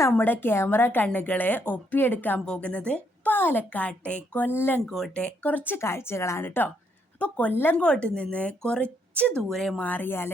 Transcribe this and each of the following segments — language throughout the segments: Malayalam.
നമ്മുടെ ക്യാമറ കണ്ണുകളെ ഒപ്പിയെടുക്കാൻ പോകുന്നത് പാലക്കാട്ടെ കൊല്ലംകോട്ടെ കുറച്ച് കാഴ്ചകളാണ് കേട്ടോ അപ്പോൾ കൊല്ലംകോട്ട് നിന്ന് കുറച്ച് ദൂരെ മാറിയാൽ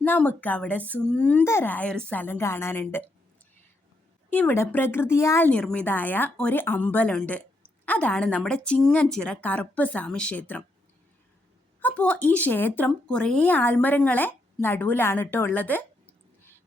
നമുക്കവിടെ സുന്ദരായ ഒരു സ്ഥലം കാണാനുണ്ട്. ഇവിടെ പ്രകൃതിയാൽ നിർമ്മിതമായ ഒരു അമ്പലമുണ്ട്. അതാണ് നമ്മുടെ ചിങ്ങൻചിറ കറുപ്പസ്വാമി ക്ഷേത്രം. അപ്പോൾ ഈ ക്ഷേത്രം കുറേ ആൽമരങ്ങളെ നടുവിലാണ് കേട്ടോ ഉള്ളത്.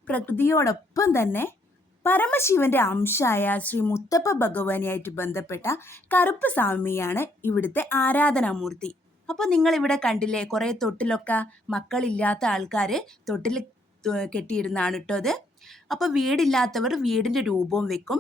പ്രകൃതിയോടൊപ്പം തന്നെ പരമശിവന്റെ അംശമായ ശ്രീ മുത്തപ്പ ഭഗവാനുമായിട്ട് ബന്ധപ്പെട്ട കറുപ്പ് സ്വാമിയാണ് ഇവിടുത്തെ ആരാധനാമൂർത്തി. അപ്പോൾ നിങ്ങൾ ഇവിടെ കണ്ടില്ലേ കുറേ തൊട്ടിലൊക്കെ മക്കളില്ലാത്ത ആൾക്കാർ തൊട്ടിൽ കെട്ടിയിരുന്നാണ് കേട്ടോ അത് അപ്പോൾ വീടില്ലാത്തവർ വീടിന്റെ രൂപവും വെക്കും.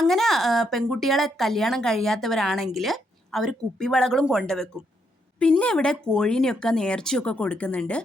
അങ്ങനെ പെൺകുട്ടികളെ കല്യാണം കഴിയാത്തവരാണെങ്കിൽ അവർ കുപ്പിവളകളും കൊണ്ടുവെക്കും. പിന്നെ ഇവിടെ കോഴീനെയൊക്കെ നേർച്ചയൊക്കെ കൊടുക്കുന്നുണ്ട്.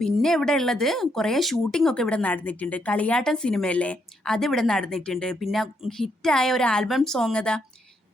പിന്നെ ഇവിടെ ഉള്ളത് കുറേ ഷൂട്ടിംഗ് ഒക്കെ ഇവിടെ നടന്നിട്ടുണ്ട്. കളിയാട്ടം സിനിമയല്ലേ? അതിവിടെ നടന്നിട്ടുണ്ട്. പിന്നെ ഹിറ്റായ ഒരു ആൽബം സോങ് അതാ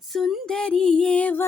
സുന്ദരിയേവ